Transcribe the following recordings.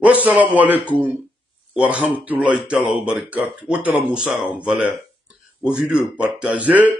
Wassalamu alaikum wa rahmatullahi ta'ala wa barakatuh. Wotala Moussa en valeur. Vos vidéos partagées.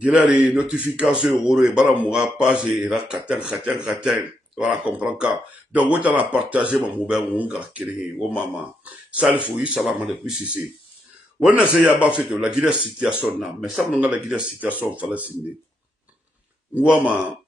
Les notifications euro et bara moura page et la katen katen katen. Voilà, comprends ka. Donc, wotala partagé ma moube wunga kiri wo mama. Salifou yi salama depuis sisi. Wona se ya ba fait la gila situation na. Mais ça la gila situation fala sinde. Wama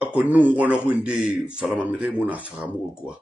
akonu ngono kunde fala mamire muna faramu quoi?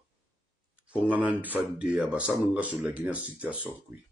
Fo nga na sur la Guinée situation kui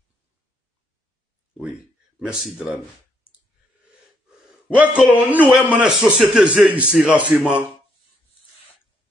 oui. Merci drame wakolo nu ya mana société ze ici rafima.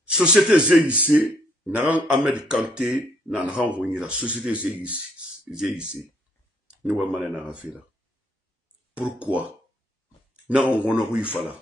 Société ze ici. Naran Ahmed Kanté na naran wonyira société ze ici ze ici. Nu ya mana na rafila pourquoi? Naran wono kuifala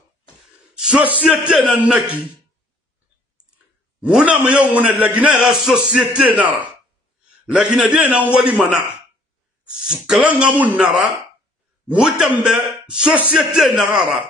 société na naki muna mu yau muna lagina ya societe nara. Lagina de na wali mana. Kalanga mun nara. Mutambe societe nara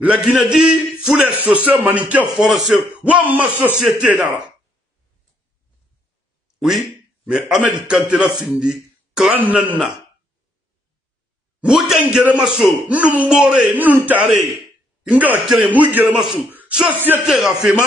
lagina di fule sose maninke force wa ma societe nara. Oui mais Ahmed Kantela findi klan nanna. Mutan gere maso numbore nuntare. Ngala kere mu gere maso. Societe rafema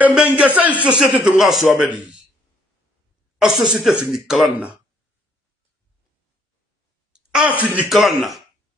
embengesa i société tunga a so amedi a société fini kalan na a fini kalan na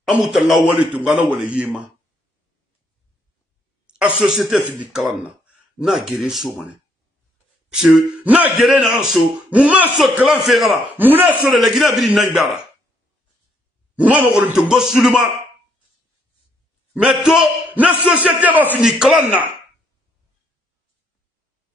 amu tanga wale tunga na wale yema. A société fini kalan na gere so parce na gere na so mu ma so kalan fe gara mu na so le gina bi nan gara mu ma ko tungo suluma. Mais to na société ba fini kalan na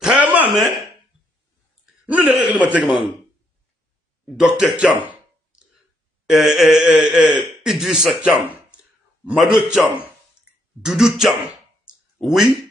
Vraiment, mais nous les règles matériellement. Docteur Kiam, eh, eh, eh, eh, Idrissa Kiam, Mado Kiam, Doudou Kiam, oui,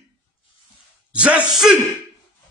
j'assume.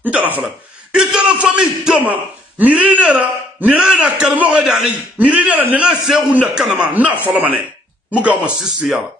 Ntana fala. Itana famille Thomas, mirinera, nirena kalmo redari, mirinera nira serunda kanama, na fala mane. Muga ma sisi yala.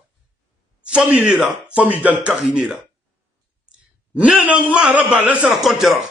Famille nera, famille dan karinera. Nena mara bala sara kontera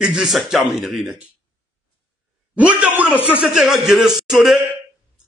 idrissa cham hinerinaki muda muna ma société ga gere sode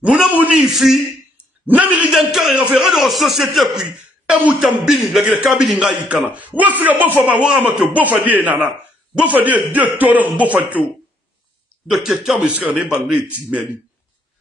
muna muni fi nami rigan kare ga fera de société kui e mutam la gere kabini nga yikana wasuga bofa ma wa ma bofa die nana. Bofa die de toro bofa to de quelqu'un me sera ne bangle timeli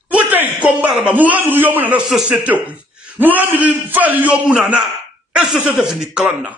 muta ikombara ba muhamu yo muna na société kui muhamu fari yo muna na e société fini klanna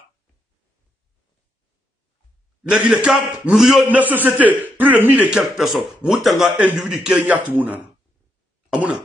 lagi le cap nurio na société plus de mille et quelques personnes. Mutanga individu kelen yati munana amuna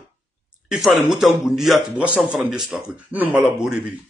ifane mutan bundi yati mo sam fran de stock nu mala bore biri.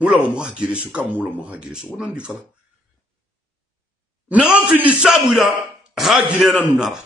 Mula mo ha gire so kam mula mo ha gire so wonan di fala na afini sabula ha gire na nunara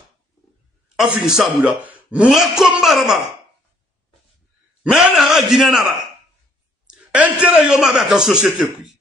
afini sabula mo kombara ba mena ha gire na ra intérêt yo ma société kui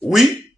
oui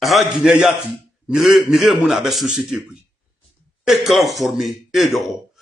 aha guinée yati mire mire mun abe société kui e clan formé e dogo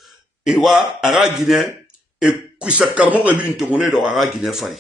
e wa ara guinée e kuisa karmo e bin to ngone do ara guinée fari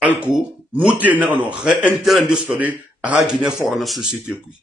alko mutie na no re intérêt de stone ara guinée for na société kui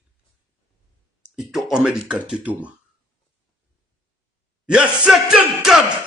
ito omedi kante toma ya second cadre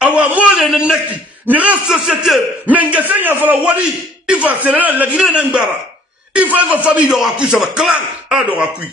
awa mole na neki ni société mengesenya fala wadi ifa selena la guinée na ngara il faut que famille dɔgɔ kui saba kalan a dɔgɔ kui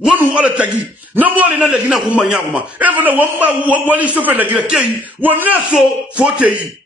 wonu wala tagi. Na mɔli na lagina kuma nya kuma e fana wamba wali sofe lagina kei wonna so fote yi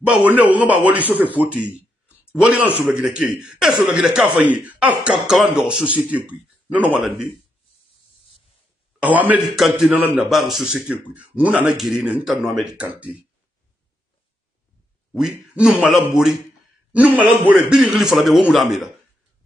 ba wonna wonga ba wali sofe fote yi wali ran so lagina kei e so lagina ka fanyi a ka kalan kante na ba no amedi kante. Oui ngili fala be wo mula ameda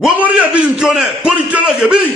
wamoriya bin tone politologue bin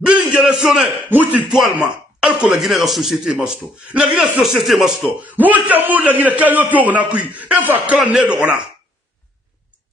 bin gelesone muti toilma alko la guinée la société masto. La guinée société masto. Muta mu la guinée kayo to na kui e fa kala ne do ona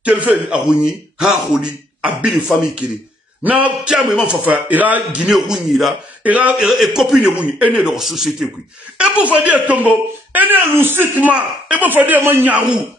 tel fait aruni ha kholi abini famille kiri. Na kiamu ma fafa ira guinée runi la ira e copine runi ene do société kui e fa dire tombo ene lusitima e bu fa dire ma nyaru.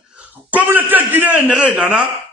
Communauté guinéenne nana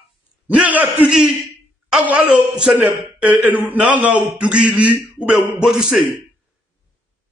nyega tugi ako alo sene enu nanga tugili ube bogise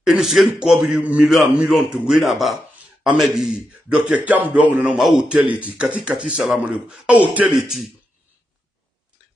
eni sigen kobiri million million tungwena ba. Amedi dr kam dog na ma hotel eti kati kati salamu alaikum a hotel eti.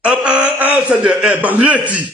A a a sende e bangleti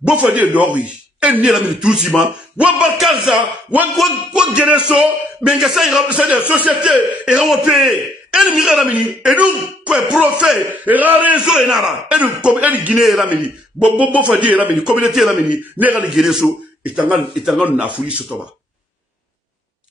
bo fadi dori en ni la mi tusima wa bakaza wa wa wa gereso benga sa ira sa de société e européenne en mi gara mini enu ko prophète e ra réseau e nara. Enu ko enu guinée era mini bo bo bo fadi era mini communauté era mini ne ga gereso itangan itangan na fuli sotoba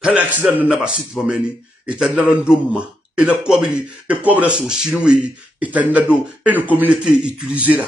hali accident na ba sit bomeni itanda ndumma ina kobili e kobra so shinwe itanda do enu communauté utilisera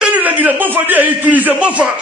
enu la. Gina bofa dia utiliser bofa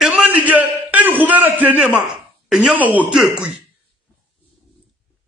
e manige enu kubera tenema enyama woto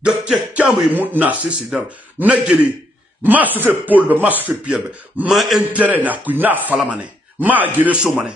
ekui docteur kamu mu na sesidam na gele ma se fait paul ma se fait pierre ma intérêt na kui na falamane ma gele so mane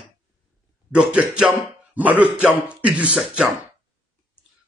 docteur kam Malo Kiam, Idrissa Kiam.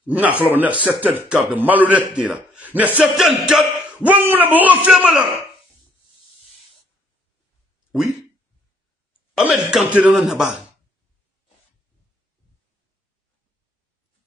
Na fala na certaines cas de malhonnête ni là. Na certaines cas, wang la bo refait là. Oui. Ahmed Kanté dans naba.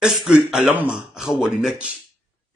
Est-ce que Alama Hawalinaki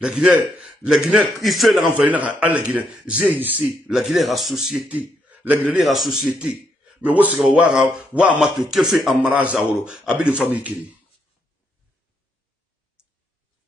la Guinée, la Guinée, il fait la renvoyer à la Guinée. J'ai ici, la Guinée a société. La Guinée a société. me wo siga wa wa mato kefe amara zaworo abi de famille kiri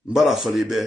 mbara fale be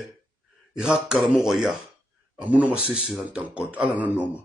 ira karamo ya amuno ma se se tan kot ala na noma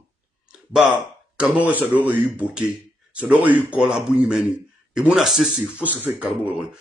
ba karamo sa do yi boke sa do yi ko la bu nyimeni e muna se se fo se fe karamo ro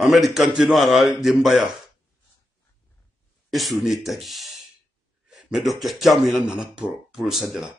e kelene amedi kantino ara de mbaya esu ni taki mais docteur Kamina nana pour pour le sadela.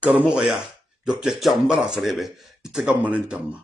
Karamɔgɔ ya dɔkita kya n bara fɛrɛ bɛ i tɛ ka mani tam ma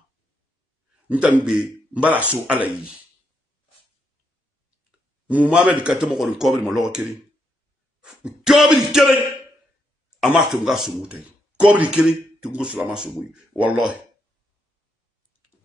n tan gbe n bara so ala yi mu ma bɛ di ka tɛmɛ kɔni kɔbiri ma lɔgɔ kelen kɔbiri kelen a ma tun ka sumu tɛ kɔbiri kelen tun ko sɔrɔ a ma sumu ye walahi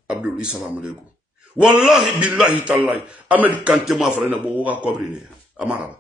abdul isalamu alaikum wallahi billahi tallahi. Amadi kante ma fara na bo wo ka kɔbiri ne a ma raba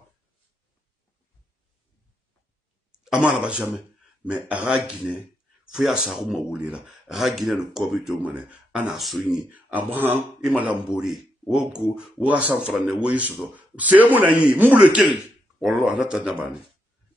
a ma raba jamais mais a ka ginɛ fo y'a sago ma wuli la a ka ginɛ ni kɔ bi to mɛnɛ a n'a so ɲi a ma han i ma lambori. Wo ko wo ka san fara ne wo yi sɔrɔ see mu na ɲi mu le kele wɔlɔ a ta daba ne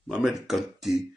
mohamed kante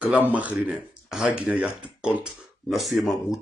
kala makiri ne a ka ginɛ y'a tu kɔntu na se ma mu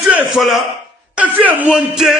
tan kɔntu e fiye fala e fiye mɔnte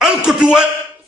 an kutuwɛ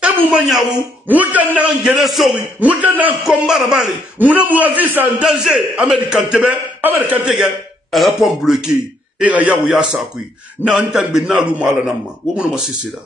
ebu manyawu muta na ngere sowi muta na kombara bari muna mu avisa danger amedi kantebe amedi kantege ara pom bloqué e ga yawu ya sakui na anta gbe na lu mala namma wo muna masisira.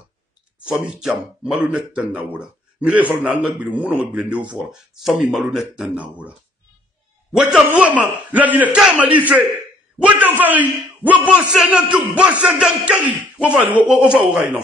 Fami cham malhonnête tan na wura. Mi re fal na nga gbe muna ma gbe ndew fo fami malhonnête tan na wura. Wata vuama la gine kama li fe wata fari wo bo sena tu bo sedankari wo fari wo fa wo ga ina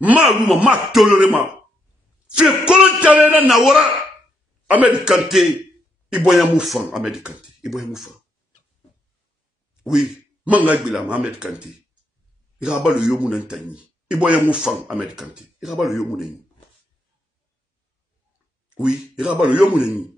ma luma ma tolore ma. Fi kolon tare na wara amedi kante iboya mufan amedi kante iboya mufan oui manga gbila ma amedi kante ira balo yomu na ntanyi. Iboya mufan amedi kante ira balo yomu na oui ira balo yomu na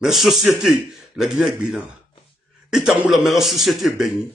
mais société la Guinée gbina la itangula mera société benyi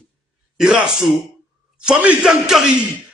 ira so famille dankari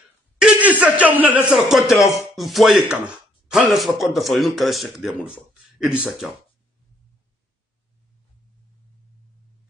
idi sa cam na nasara kontara foyer kana. Han nasara konta fa inu kala shek de mun fa idi sa cam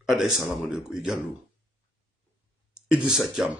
ada salamu alaikum igallu idi sa cam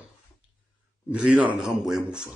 mirina na hambo ya mufa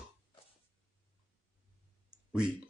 oui.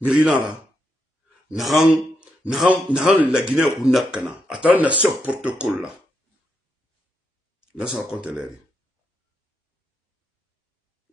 Mirina la naran naran naran la Guinée unakana atana na ce protocole là nasara konta leri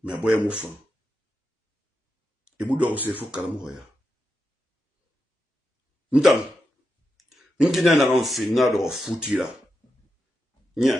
mais boya mu fan i bu dɔgɔ se fo karamɔgɔ ya ntan n gina na kan fin na dɔgɔ futi la nya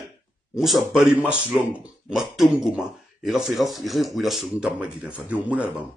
musa bari maslongo ma tongo ma i ka fɔ i ka i ka kuira so ntan ma gina fa denw muna ba ma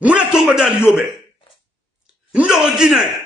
muna tongo dali yobe n dɔgɔ gina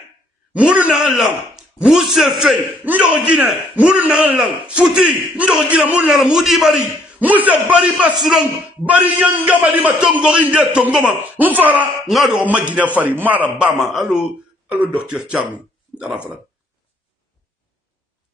munu na lan mu se fe n dɔgɔ gina munu na lan futi. N dɔgɔ gina munu di bari. Musa bari ba sulong bari nyanga bari ma tongori ndia tongoma mfara. Ngado magina fari. Mara bama. Allo allo docteur cham ndara fala.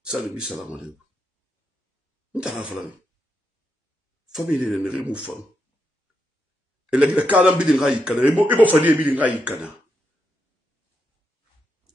Salu bi salam alaikum ndara fala. Famille ne ne mu fam ele le kala bi dinga yikana ebo ebo fali bi dinga yikana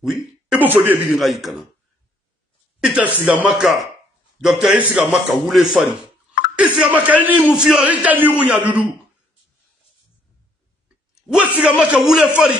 oui? Ebo fali bi dinga yikana ita siga maka docteur isiga maka wule fari. Isiga maka ni mu fiyo ita ni mu nya dudu. Wo siga maka wule fari.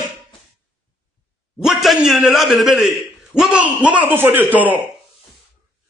Wota nyane la bele bele wo bo wo ba bo fodi toro.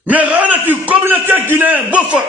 Mais rana ti communauté guinéenne bofa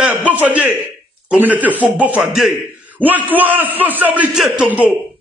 eh bofa de communauté fo bofa de wo ko responsabilité tongo.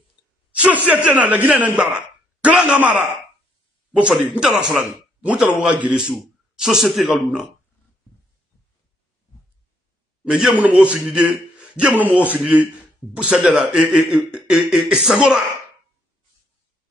Société na la guinée na ngara granga mara bofa de ntara falani mutara wo ga giresu société ga luna. Mais ye mun mo fini de ye mun mo fini de sadala e e e e sagora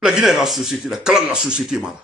la Guinée la société la clan la société mala.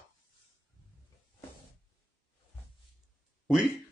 Oui.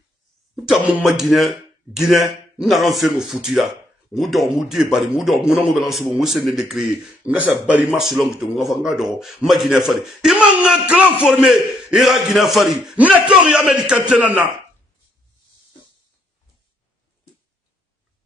Nta mun ma Guinée Guinée na ran fe mo futira mu do mu die bari mu do mu na mo bela so mo se ne de créer nga sa bari ma selon to nga fa nga do ma Guinée fari ima nga clan formé ira Guinée fari na to ya medicatena na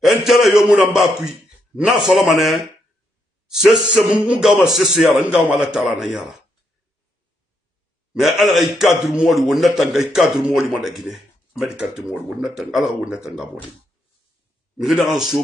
entere yo mu na mba kui. Na fala mane sese mu ga ma sese yara nga ma la tala na yara mais ala ay cadre moli wonna tanga ay cadre moli mo da gine medical te moli wonna tanga ala wonna tanga moli mi rida an so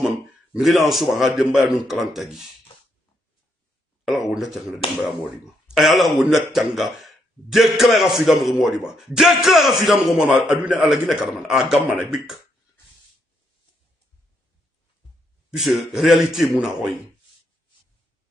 mam mi rida an so ba ha demba nun kalanta gi ala wonna tanga na demba moli ma ay ala wonna tanga. De kala ga fida mo moli ma de kala ga fida mo mo aduna ala gine karaman a gamma na bik. Puisque réalité mun na hoyi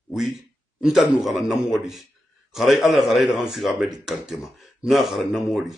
oui nta nu kana namodi xaray ala xaray da kan figa medi kantema na xara namodi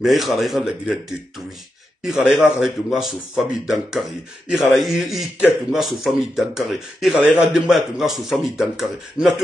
mais i xara i xa lagira détruit i xara i so famille dankari. I xara i ke tunga so famille dankari. I xara i xa denbaya tunga so famille dankari. Na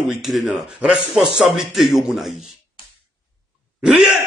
responsabilité yo na rien!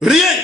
Rien!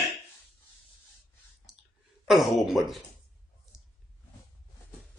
Ala wo madi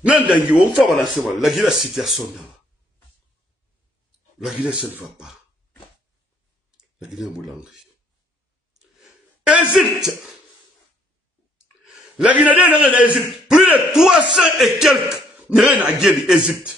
nan dangi wo fa bana sema la Guinée situation là. La Guinée ça ne va pas. La Guinée moulangi Égypte la Guinée dans l'Égypte. Plus de 300 et quelques n'est na Guinée Égypte.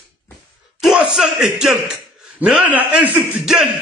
300 et quelques n'est na Égypte Guinée.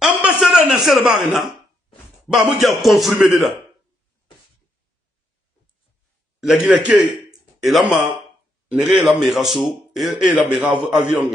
Ambassadeur na sel ba na ba mu ja confirmer de là la Guinée ke elama nere la meraso e la mera avion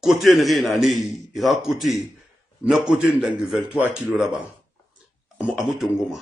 côté nere na ne ira côté na côté ndangi 23 kg là-bas amutongoma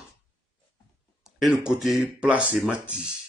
et le côté place Mati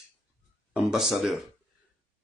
ambassadeur.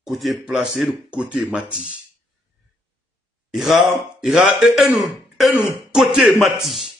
Côté place et le côté Mati. Ira ira et nous côté Mati.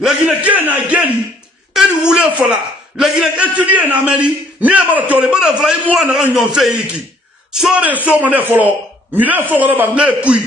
La Guinée na geli et nous voulons fala la Guinée étudier na meli ni abara tole bada fala et moi na nyon fait iki sore so mané folo mire folo ba ne kui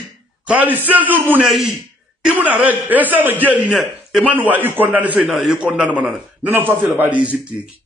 kali 16 jours munayi i mu na reg e sa ba geli ne e man wa i condamné fe na e condamné manana nana fa fe la ba de Egypte yiki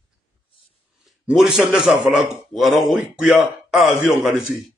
mori sande sa fala wara o kuya a avion ga ne fe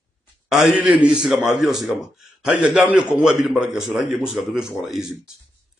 a ile ni siga ma avion siga ma haya damne ko ngwa bi mbara ga so haya musu ga be fo gora Egypte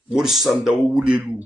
mori sanda wo wulelu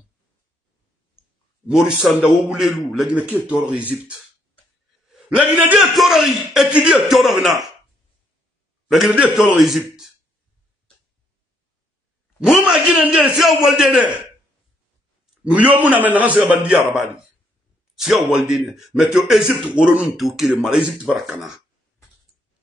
morisanda wo wulelu lagina ke toro Egypte lagina de toro étudier toro na. Lagina de toro Egypte muma gina ndiye sia walde ne miliyo muna men na sia bandi arabani sia walde ne meto Egypte woro nun to kire mala Egypte barakana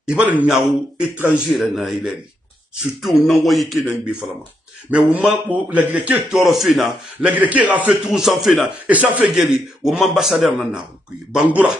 ibara nyawo étranger na ileri surtout nango yike na falama mais wuma la greke toro fena la greke a fait tout sans fena et ça fait geli wuma ambassadeur na na bangura.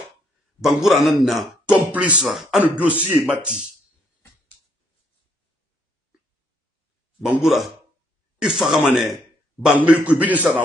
Bangura na na complice an dossier mati. Bangura ifagamane bangay ko bini sana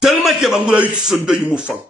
tellement que bangura yi sondo yi mu fan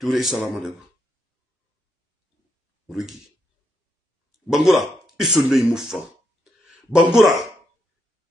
alaikum rugi. Bangura isondo yi mu fan bangura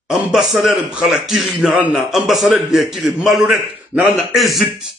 ambassadeur kala kiri na na ambassadeur de kiri malhonnête na na Égypte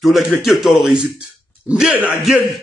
to la kiri toro Égypte ndiye na geli.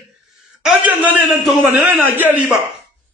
Aje ngane na tongo ba na geli ba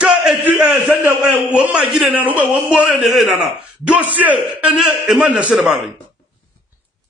ka etu eh sende eh ma na de na na. Ene e man na sele bari.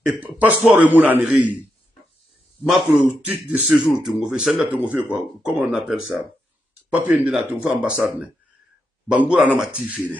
Et passeport e muna ni ri macro titre de séjour sende quoi. Comment on appelle ça? Papier ndina tongo fa ambassade ne. Bangura na matifi ne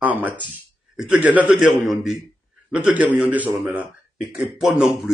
en mati. Et to gena to gero yonde no to gero yonde so mena et que pas non pour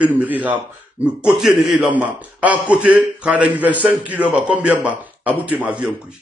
le kiri et pas boulot boulé sono et le mirira me côté ne la ma à côté kada 25 kilo ba combien ba ma avion kui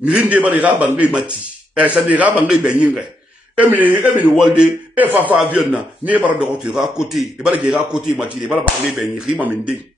mirinde ba ira ba mati. E sa ne ra ba ngai benyinga e mi e mi walde e fa fa avion na ni ba côté. Ra côté e ba ke ra côté mati e ba ba ngai benyi rima minde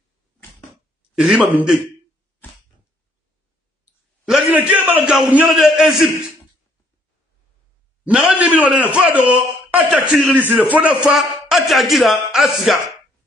rima minde lakini nyana de Egypte naga nyimi wana na fa do fona fa ata gira asiga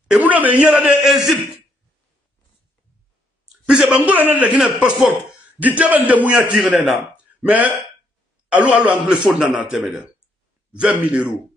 e muna me nyana de Egypte pise bangula na lakini passport giteba nde muya tigre na mais alo alo anglophone na na temeda 20 000 euros.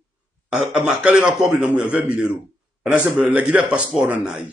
Ama kalenga kobre na muya 20 000 euros. Ana se la gida passeport na nayi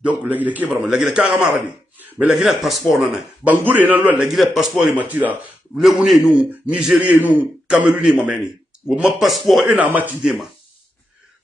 donc la gida kebra la gida ka gamara ni mais la Guinée passeport nana bangure na loi la Guinée passeport e matira. Le muni nu Nigeria nu Cameroun ma meni wo ma passeport e na matide ma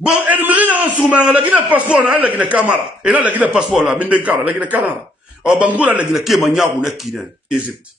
bon en mirina en suma la Guinée passeport na la Guinée camara e na la Guinée passeport la minde kara la Guinée canara o bangura la Guinée kema nyawu na kinen Egypte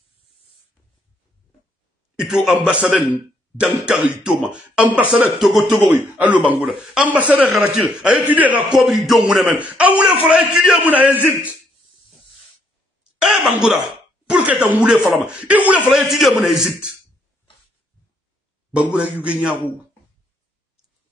ito ambassadeur dankari toma ambassadeur togo togo allo bangura. Ambassadeur karakil a étudié la kobri dongune men a wule fara étudié mun na Egypte eh bangura pour que ta wule falama. I wule fala étudier mon Égypte. Bangura yuge nyago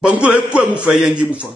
bangura e ko mu fa yangi mu fa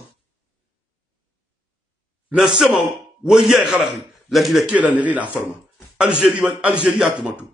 na sema wo ye khalafi. La gila kela ne rina farma. Algérie Algérie atmato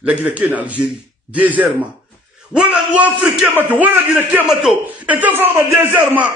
la gila kela Algérie. Désert ma wala wo africain mato wala gila kela mato et ta farma désert ma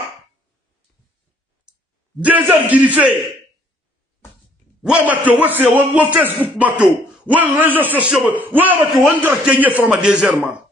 désert griffé wa mato wa se wa wa facebook mato wa réseaux sociaux wa mato wa ndra kenye forma désert ma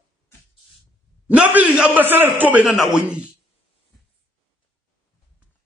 nabili ambassadeur kobe na na woni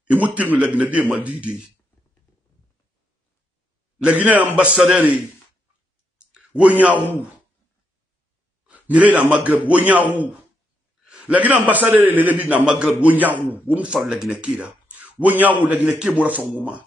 e mutingu la gina de madidi. La gina ambassadeur wonyawu nire na maghreb wonyawu la gina ambassadeur le rebi na maghreb wonyawu wo mfar la gina kira. Wonyawu la gina ke mura fanguma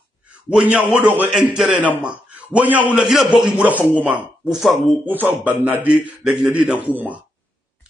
wonya wodo intérêt na ma. Wonya wula gina boki mura fangoma wo fa wo fa banade le gina de dan kuma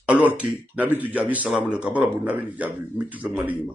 alors que nabi tu jabi salamu le kabara bu nabi tu jabi mitu fe malima.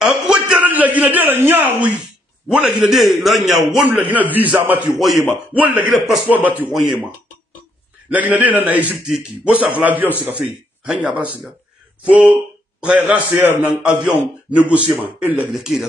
A wotara la gina de la nyawi wala gina de la nyawi won la gina visa mati royema won la gina passeport mati royema la gina de na na Egypte ki wosa fla avion se ka fe hanya ba siga fo raser nan avion négociement et la gina ki da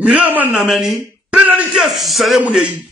mirama namani pénalité asisale mu ne yi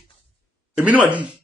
ne di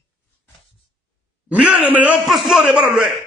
mira namani un passeport de lɔɛ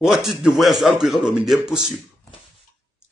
wa titre de voyage alors que min impossible.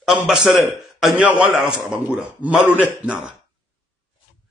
Ambassadeur a nya wala a faga bangura. Malhonnête nara.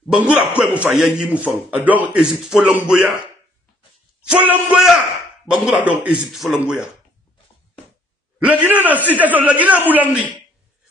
Bangura ko mu fa yanyi mu fa a donc Égypte folangoya folangoya bangura donc Égypte folangoya la Guinée na situation la Guinée mulangi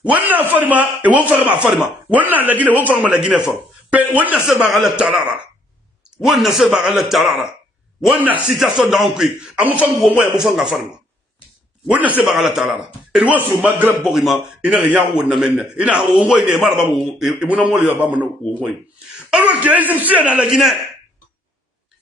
wannan farma e won farma farma. Wannan lagine won farma lagine fa pe wannan se ba ala talara wannan se ba ala talara wannan situation da onki. Amu fam wo moya mu fanga farma wannan se ba ala talara e won su magreb bogima ina ya wonna menna ina wo ngoy ne mara ba mu e mu na mo le ba mu wo ngoy alors que égyptien na lagine.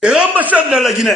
E ambassade na lagine.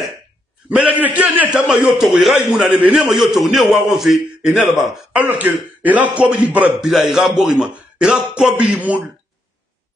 Mais la Guinée ne tama yoto ira imuna ne ne ma yoto ne wa won fe e ne la ba. Alors que ira ko bi bra bila ira borima ira ko bi mu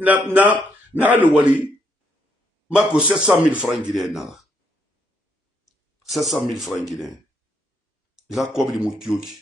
na na na le wali ma ko 700 000 francs guinéens na 700 000 francs guinéens ira ko bi mu kyoki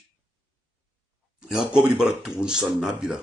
ira ko bi bra tuun san na bila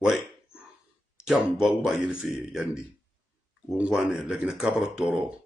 ouais. Kam ba ba yele fe yandi. Wongwane lagina kabra toro.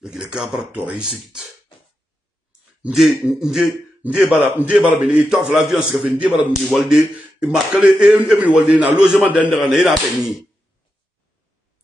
Lagina kabra toro Egypte nje nje ndiye bara ndiye bara bini to fala avion se fe ndiye bara bini walde makale e bini walde na logement d'endra na ina pe ni.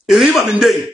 E riba min dey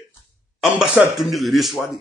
ambassade tundi reswadi.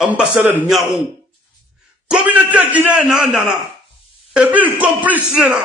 Ambassade nyaru. Communauté guinéenne na ndana e bil complice na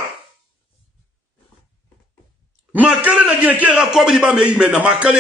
makale na guinée kera kobi ba me yimena makale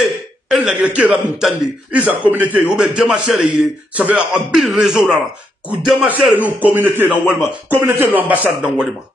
elle la guinée kera mtandi isa communauté ou be démarcher yi ça fait un bil réseau là ku démarcher nous communauté na walma. Communauté na ambassade na walma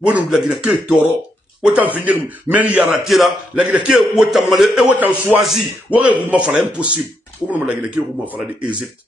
wonu la guinée ke toro wotan finir men yaratira la guinée ke wotan male e wotan choisi wore ko ma fala impossible. Ko mo la guinée ke ko ma fala de Égypte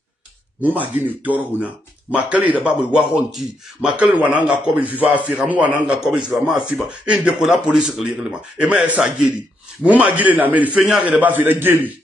mu ma gini toro huna. Makali da babu wa honti. Makali wana nga ko bi fifa afira mu wana nga ko bi fifa ma fiba inde ko na police ko lirima e ma esa geli. Mu ma gili na fenya ga da ba fi da geli.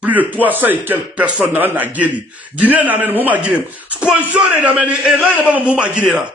Plus de 300 et quelques personnes dans la guinée na meri mu ma gili sponsor da meri e ga da ba mu ma gili la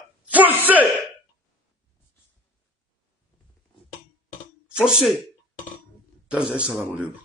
forcé forcé tanza assalamu alaikum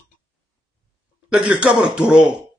lakini kabara toro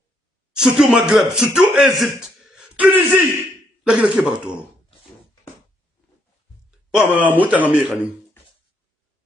surtout Maghreb, surtout Égypte, Tunisie, la gila ke baratoro. Wa ma mo tanga mi kani.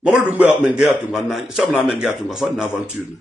Mama dumbu ya menge ya tunga na, sabu na menge ya tunga fa na aventure.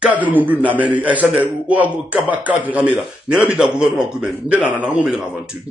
Cadre mundu na meni, ay sa de o kaba cadre kamera. Ne gouvernement aventure.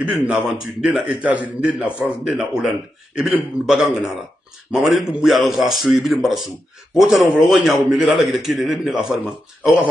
Nde ibi na aventure, nde na États-Unis, nde na France, nde na Hollande. Ibi baganga na la. Mama ni dumbu ya ra so ibi mbarasu. Pota no vlo nya o mi la gila ke ne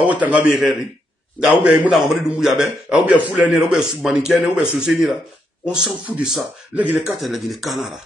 wota ngabe reri bien muna mamadi dumbu yabe ou bien fulani ou bien manikene ou bien on s'en fout de ça. La gile kata la gile kanara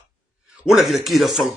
ou la gile ki la fan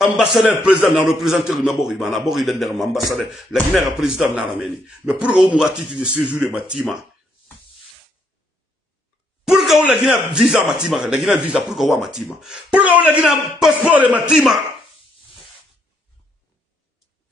ambassadeur président na représentant na bori bana bori ambassadeur. La gile président na rameni mais pour on mu titre de séjour de matima la gile visa matima la gile visa que on matima? La gile passeport de matima?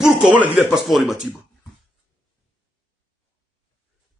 La gile passeport de matima?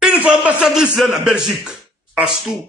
Une fois ambassadrice la Belgique, Astou.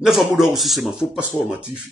Neuf fois moudo aussi, c'est ma faux passeport matifi.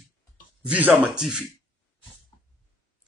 Visa matifi.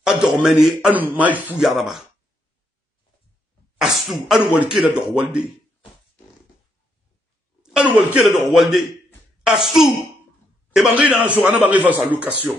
Adormeni, anu mai fou yaraba. Astou, anu walike la dor walde. Anu walike la dor walde. Astou. Et bangai dans un jour, anu bangai face à location.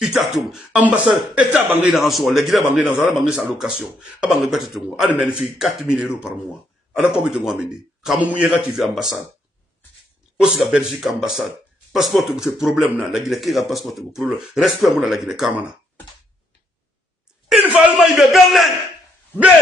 Itatum, ambassade, état bangai dans un jour, les guides bangai dans un jour, bangai sa location. Abangai bête tungo, anu magnifique 4000 euros par mois. ala komi to ngwamende kamu muyega tv ambassade aussi la belgique ambassade passeport to fait problème na la guinée kega passeport to problème respect mo la guinée kamana une fois allemagne be berlin be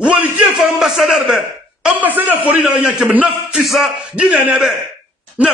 wali ki fa ambassadeur be ambassadeur fori na nya kem na fisa guinée ne be na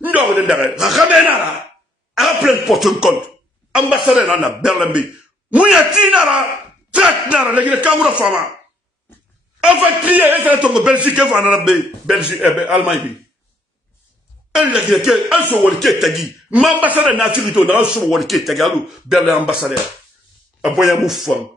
ndo de ndare rakame na la ala plein porte compte. Ambassadeur na berlin be muya tinara trak na la guinée kamura fama afa kriye e fana tongo belgique fana na be belgique e be allemagne bi en la gire ke en so wol ke tagi ma ambassadeur na afrique to na so wol ke tagi alu belle ambassadeur. Aboya mu fam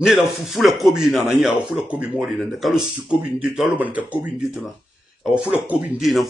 ni na fufule kobi na na nya fufule kobi mori na kalo su kobi ndi to alu ban ta kobi ndi to na kobi ndi na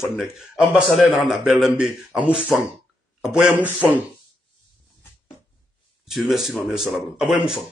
ambassadeur na na belle mbe amu fam aboya mu fam je remercie ma mère salabra aboya mu fam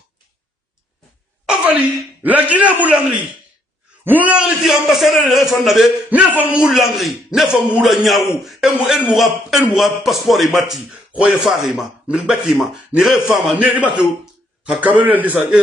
afali la Guinée moulangri moulangri ti ambassadeur ne fa nabe ne fa moulangri ne fa moula nyawu. E mu en en mura passeport e mati. Khoye farima mi bakima ni re fama ni bato ka cameroun ndi sa e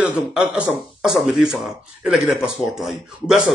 e la Guinée passeport to ou bien sa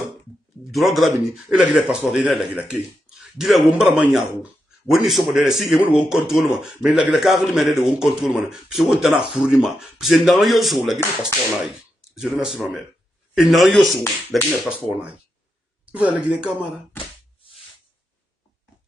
droit grabini e la Guinée passeport e la Guinée ke? Guinée wo mbara ma nyawu woni somo de singe mun won contrôle ma la Guinée ka khli mene de won contrôle ma puis won tana furima puis ndanga yo so la Guinée passeport na je remercie ma mère et non yo so la Guinée passeport na la Guinée Camara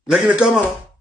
la Guinée Camara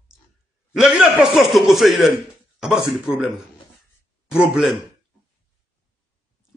la Guinée passeport to go fait il est ah bah c'est le problème problème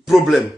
problème.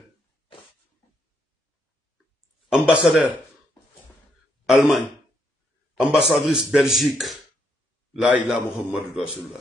Ambassadeur Allemagne. Ambassadrice Belgique. La ilaha Muhammadu Rasulullah.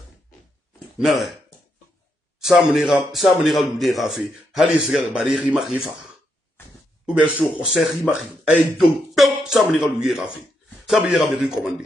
Non samunira samunira lude rafi. Hali siga bari rima rifa ou bien sur ko se rima ri ay donc pew samunira lude rafi. Samunira bi commandé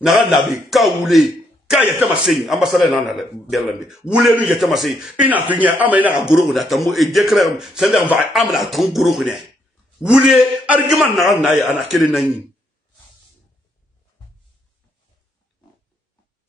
na na bi ka wule ka ya tama sein ambassadeur na na berlambe wule lu ya tama sein ina tunya ama ina guru da tamu e declare c'est là va amna ton guru ne. Wule argument naga na ye ana kelen na ɲi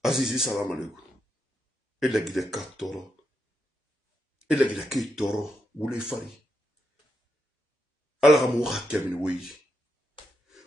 azizi salam alaikum e lagida ka tɔɔrɔ e lagida k'e tɔɔrɔ wule fari. Ala ka mɔgɔ ka kɛmini woyi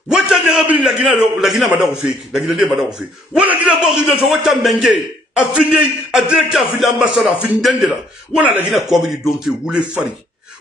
wata nyaga bin lagina lagina mada ko fake lagina de mada ko fake wala lagina bo gido so wata menge afinde a directeur afinde ambassade afinde ndela wala lagina ko bi don fe wule fari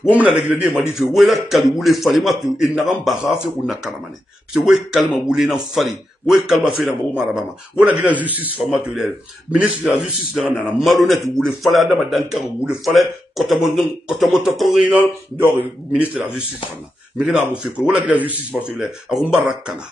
wo muna lagina de mali fe wela kali wule fari ma tu en nagam ba ha fe kunna kalamane parce we kalma wule na fari we kalma fe na bo marabama wala lagina justice fama to le ministre de la justice de na malhonnête wule fala adama danka wule fala kotomo kotomo to ko ina do ministre de la justice fana mirina amu fe ko wala lagina justice ma fe le akumbara kana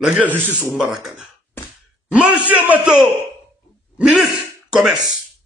lagina justice akumbara kana Monsieur Mato, ministre commerce.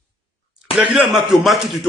Lagina Mato, Maki, tu te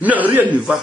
non, rien ne va.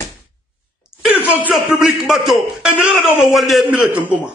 Une fonction publique. Et mire dans ma wallet, mire ton goma.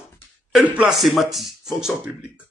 Une place mati. Fonction publique.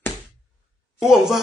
Où on va?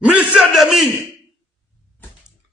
Ministère des Mines.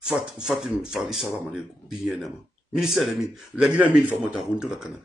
Fat, Fatim, Fali, salam alaikum. Bien, Ministère. La faut monter à Runto, la canal.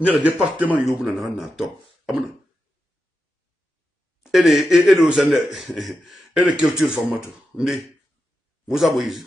le département, il y a un top. Les, et les, et les cultures formato. Né. Moussa Moïse.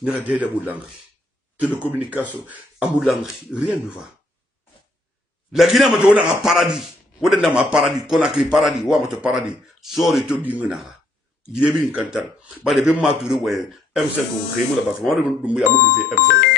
N'y a de Moulangri. Télécommunication. Rien ne va. La Guinée m'a dit on a un paradis. Paradis. Créé paradis. Un paradis. Sors et tout d'ingénara. Guinée bin kantar. Bah, les bien maturés, ouais. M5, on réunit là-bas. On a un M5.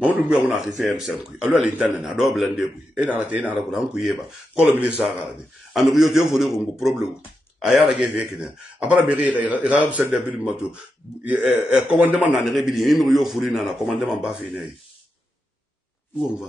mamudu mbuya kuna ati fɛn misɛn koyi alu ale ta nana a dɔw bila n de koyi e nana ten e nana kuna an kun ye ba kɔlɔ mili sa ka de a mɛ yote fo de ko ko problème a y'a lajɛ fɛ kɛnɛ a bara bɛ kɛ i ka misɛn dɛ bili ma to ɛ commandement nana ne bili mi yo furi nana commandement ba fɛ ne ye où on va?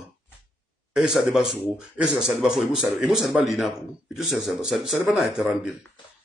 E sadeba sugu e sera sadeba fo ibu sadeba ibu sadeba lina ko itu sadeba sadeba na été rendu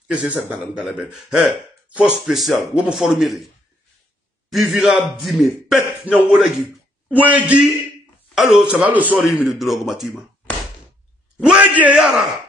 e c'est ça dans dans la belle eh force spéciale. Wo mo former puis vira dime pet nya wora gi wegi alo sanga alo sori mini drogo matima wegi yara?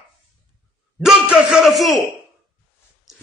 Donc kala fo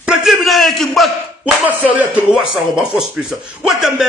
peti mina yeki mbak wa masari ya tongo wasa wa ba fo spécial wa tambe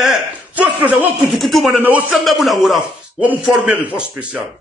fo spécial wa kutu kutu mona me o sembe buna wora wa mu former fo spécial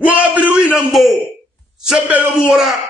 wa abiri na mbo. Sembe yo mu wora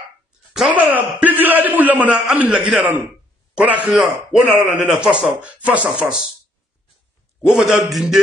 kalmana pivira di mu lamana amin la gina ranu. Kona kira wona rana na face à face à face wo fata dinde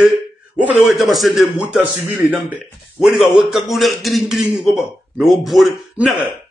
wo fana wo taba sende muta civil nambe. Woni ga wo kagule giring giring ko ba me wo bore naga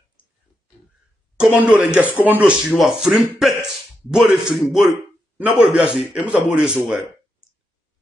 commando le ngas commando chinois frimpet. Bore frim bore na bore biasi e musa bore so ga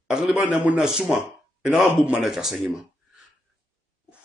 akali ba na munna suma ina ambu mana ka sanyima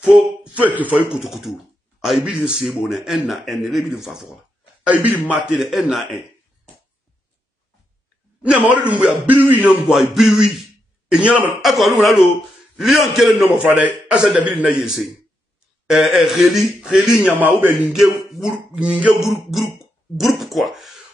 fo fo te fo kutu kutu. Ay bi din sebo ne en na en ne bi din fa fo ay bi din matele en na en. Nyama wadi dumbu ya biriwi nyambo ay biriwi enyalama ako alu nalo lion kele no mofade asa david na yese eh eh reli reli nyama ou be ninge ninge groupe groupe groupe quoi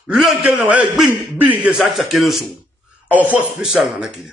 lion kele na eh gbin binge sa cha kele so our force special na kile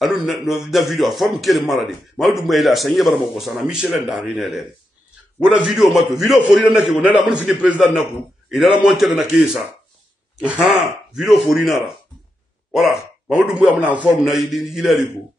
anu na video forme kele malade mamali dum ya ila sanye bara mo ko sana michel ndari ne le wona video mato video fori na nakiko na la mun fini president naku. Ila la monter na kesa. Aha video fori na la voilà mamali dum ya mona forme na gilale ko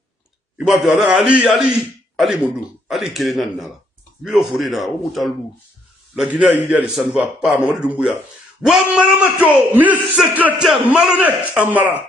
i b'a to ali ali ali mundu. Ali kelen na nala. Bilo fori da o mutalu la Guinée idéale ça ne va pas Mamadou Doumbouya wa malamato ministre secrétaire malhonnête amara.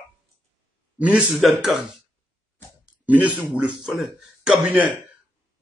Ministre d'Ankari ministre Boule Fale cabinet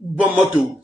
Bamato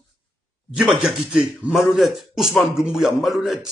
Djiba Diakité malhonnête. Ousmane Doumbouya malhonnête.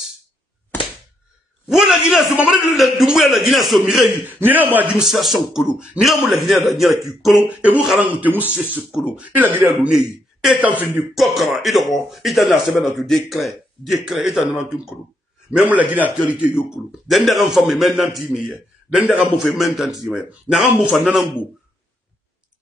Wala gina so mamadu la dumbuya la gina so mirei nira mo administration kolo nira mo la gina la nyara ki kolo e mu khara ngute mu sese kolo e la gina lu nei e ta findi kokara e do e na sebe na tu décret décret e ta na tu kolo même la gina actualité yo kolo den da femme maintenant ti mi ye den fe men tanti me na mo fa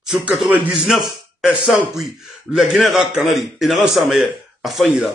sur 99 et 100 kui la Guinée ga kanali et na sa me afanyira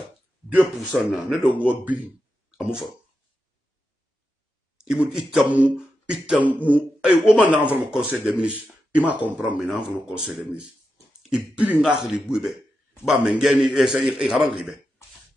2% na ne do wo bili amufa imu itamu itamu ay o man na mo conseil des ministres. Ima comprendre mais na fa mo conseil des ministres. I bili nga khali buebe ba mengeni esa i gaban ribe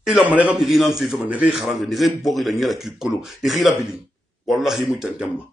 ila mana ga bigi nan fefe man ne kharanga ne re bogi la nyala ki kolo e gira bili wallahi mu tantamma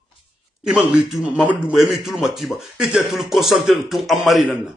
ima ngitu mamadu dum yemi tulu matiba. Ite tulu concentré tu amari nanna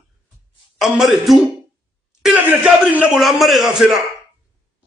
amare tu ila gina kabri na bolo amare gafela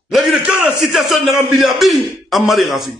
la gina kana situation na gambili abili amare gafi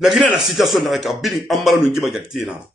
la gina na situation na kabili amara no ngiba jaktina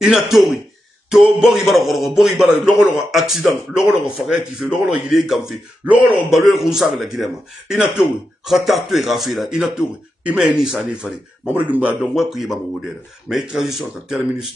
ina tori to bori bara goro bori bara logo logo accident. Logo logo faga ki fe logo logo ile gamfe logo logo balwe ko la girema ina to khata to gafira ina to ima ni sa ni fari. Mamadou dumba donc wa ku yiba wodera mais transition ta terminus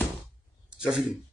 ça fini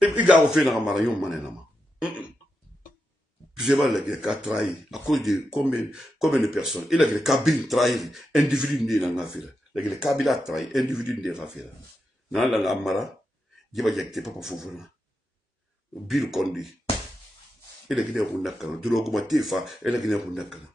et ga o fe na mara yom manena ma. Je vais guerre qu'a trahi à cause de combien combien de personnes. Il a que kabila trahi individu ndi na ngafira guerre kabila trahi individu ndi ngafira na la mara jiba jakte papa fofona bil kondi. Ila gine ko nakana duro ko matifa ila gine ko nakana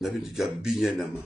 nabi ndi binya nama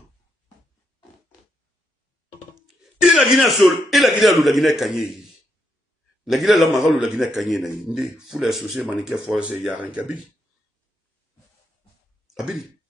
ila gine sol ila gine lu la gine kanye. La gine la magalu la gine kanye na ndi fula associé manike force ya ran kabili abili.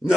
Na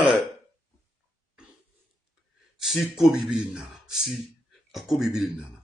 si ko bibili nana si a ko bibili nana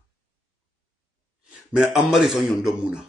mais an mari fa ɲɔndɔ mun na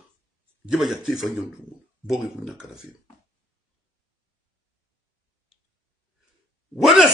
jiba ja te fa ɲɔndɔ mun bogi kunna karafi wani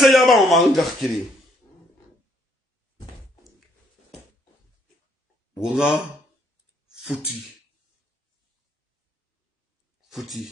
sai ya ba ma an ga kiri wanga futi futi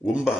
wumba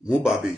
mu ba bai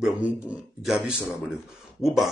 bɛ mun jaabi salamu alaikum wo ba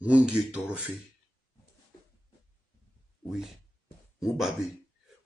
mun ge tɔɔrɔ fɛ oui mun ba bɛ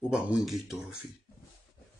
wo ba mun ge tɔɔrɔ fɛ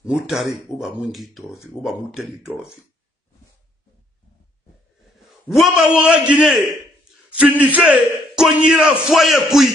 mun tare wo ba mun ge tɔɔrɔ fɛ wo ba mun tɛli tɔɔrɔ fɛ wo ba wo ka gine findi fɛ ko ɲira foye kui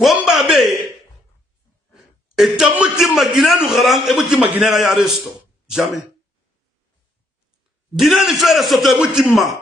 wo ba bɛ eta muti magina nu garan e muti magina ga ya resto Jamais. Gina ni fere soto ebu timma.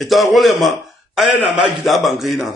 Eta wole ma aya na ma gida bangi na.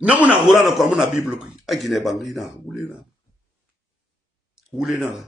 Namu na hura na kwa muna Bible ku. Agine bangi na wule na. Wule na.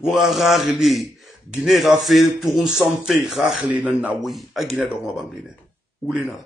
Wura khali. Wura khali. Gine ga fe turun san fe khali na na wi. Agine do ma bangi na. Wule na.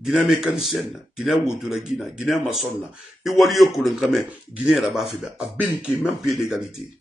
Gine mécanicien na. Gine wotu na gina. Gine maçon na. I wali yo kulen kame. Gine ra ba fe ba. Abin ki même pied d'égalité.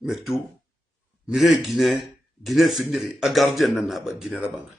mais tout mire guinée guinée finiri a gardien na na ba guinée ra banga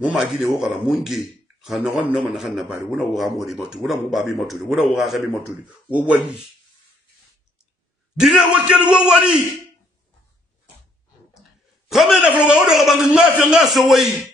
mo ma guinée wo kala mungi khana gon no man khana bari wona wo mo ri matu wona mo babi matu wona wo ga bi matu wo wali guinée wo ken wo wali kame na fo wo do banga ngafe ngaso wai.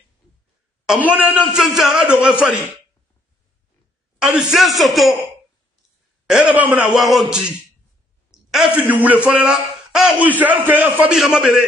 Amona na fenfe ha do wa fari. Ani sensoto era ba mana wa ronti efi ni wule fɔlɔ la a ko israel ko e ka famille ka ma bere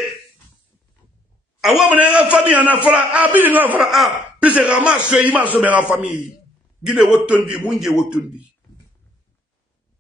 a wa mana e ka famille yana fɔlɔ a bi ni ka fɔlɔ a pise ka ma so i ma so bɛ ka famille gine wo tondi mun je wo tondi wo keni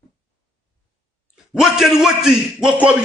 wo ti wo kɔ bi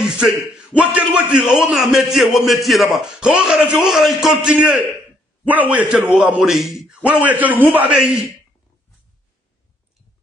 fɛ wo keni wo ti ka wo mana métier wo métier la ba ka wo kana fɛ wo kana continuer wala wo ye keni wo ka mo de yi wala wo ye keni mu ba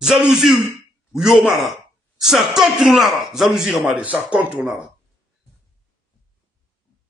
jalousie mara ça contournera jalousie ramade ça contournera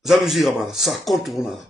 jalousie ramade ça contournera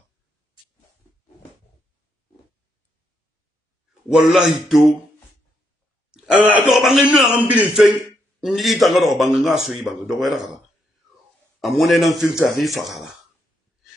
wallahi to a i tanga dɔgɔ bange nga so i bange dɔgɔ yɛrɛ kala a mɔnɛ na fɛn fɛn a k'i faga la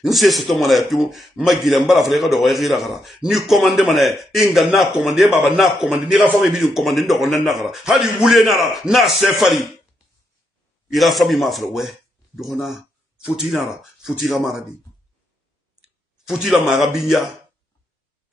n se sɔtɔ mana ya tu ma gira n bara fana i ka dɔgɔ yɛrɛ kala ni kɔmande mana i nga n'a kɔmande e baba n'a kɔmande n'i ka fami bi nin kɔmande n dɔgɔ na kala hali wule na la n'a sɛ fari i ka fami ma fara wɛ dɔgɔna futi na la futi ka mara di futi la mara binya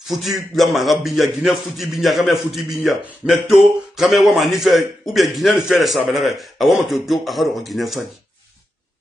futi ya manga binya guinée futi binya kame futi binya. Mais to kame wa mani fe ou bien guinée ne fait le sabana awa to to akado guinée fani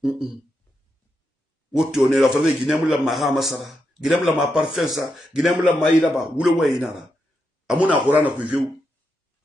mm -mm. woto ne la fa guinée mu la mahama sara guinée mu la ma parfait sa guinée mu la maïra ba wule wa inara. Amuna qur'ana ku viu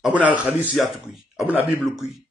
amuna hadisi ya tukui. Amuna bible kui.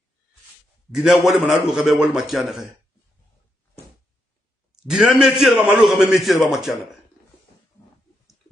Guinée wale manalu kabe wale makiana kay guinée métier ba malu kabe métier ba makiana kay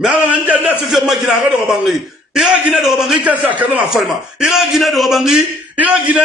mais ala nan janda fefe magina ga do bangi. Ira gina do bangi ka sa kana ma farma ira gina do bangi ira gina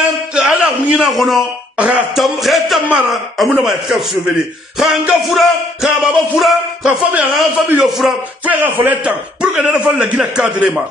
ala ngina kono ka tam kheta mara amuna ma ka surveiller ka nga fura ka baba fura ka fami ka fami yo fura. Fe ka fole tan pour que na fa la gina cadre ma.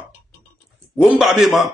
Won ba be ma.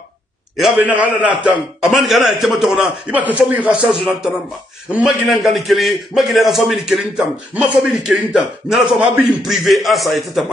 Ira be na ala na tan amani kana tema to na iba to fami ka sa zuna tanamba magina ngani kele magina ka fami ni kele tan ma fami ni kele tan na fa ma bi privé asa etata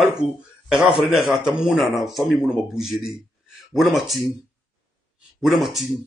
malku ɛka fɛrɛ ne ka ta mun nana fami mun ma bouger de wona ma tin wona ma tin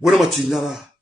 wona ma tin nara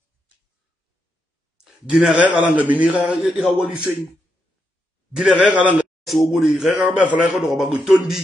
gine ga ga langa mini ga ga wali fe gine ga ga langa so bodi ga ga ba fala ko do ba tondi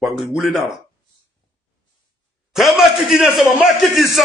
wangi wule nara kama kitine sama ma kitisa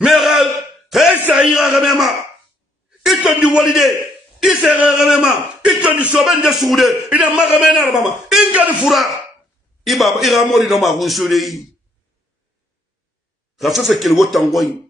meral kaysa ira ga mema. Itondi wali de ito ni shobe nje sude ine magame na mama. Inga ni fura. Ibaba ira mori no ma hunsure yi kafefe kele wotangoi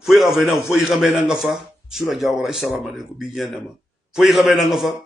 fo ira vena fo ira mena ngafa. Sura jawara assalamu alaikum biyana ma fo ira mena ngafa.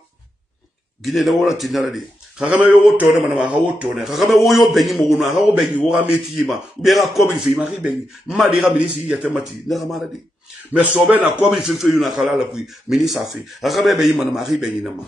Gine na wona tinara de. Kakame yo wotone mana ma wotone kakame wo yo benyi mo ha wo benyi wo ameti ma be ra ko be fi ma ri benyi ma de ra bilisi ya temati na ma ra de mais sobe na kobi fi fi na kala la kui minisi afi kakame be yi mana ma ri benyi na ma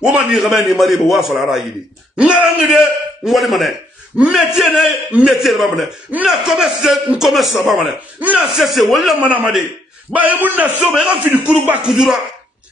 wo ma ni ga ni mari be wa fala ra yi de ngara ngide ngwali mana métier ne métier ba mana na commerce commerce ba mana na sese wala mana ma de ba e mun na sobe ga fi di kuru ba kudura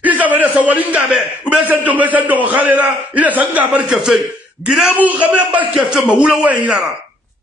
isa bane sa wali ngabe ube sa dongo sa dongo khalela ila sa nga bar kefe girebu kame bar kefe ma wula wa yara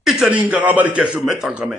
ita ni nga bar kefe me tan kame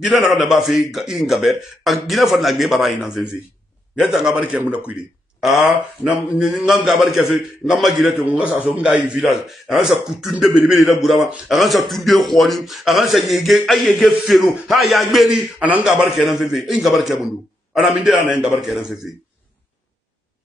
gina na da ba fe inga be gina fa na gbe bara ina fefe ya tanga bar kefe na kuide ah na nga nga bar kefe nga ma gina to nga sa so nga yi village. Anga sa kutunde bele bele na burama anga sa tunde khoni anga sa yege ayege feru ha ya gberi ananga bar ke na fefe inga bar ke mundu. Ana minde ana inga bar ke na fefe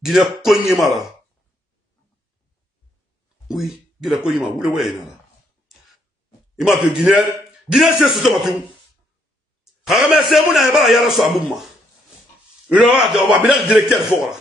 gina konyi mala oui gina konyi mara. Wule nara. Ima to gina gina se matu harame se muna ya bara yara so abumma ilo wa ga wa bila directeur fora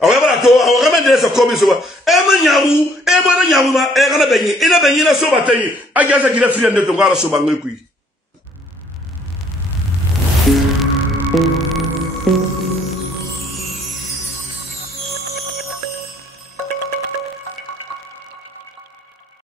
awa bara to awa kama ndele sa komi so e ma nyawu e ma na nyawu ma e kana benyi ina benyi na so batanyi aja sa gina firi ande to ngara so bangai kui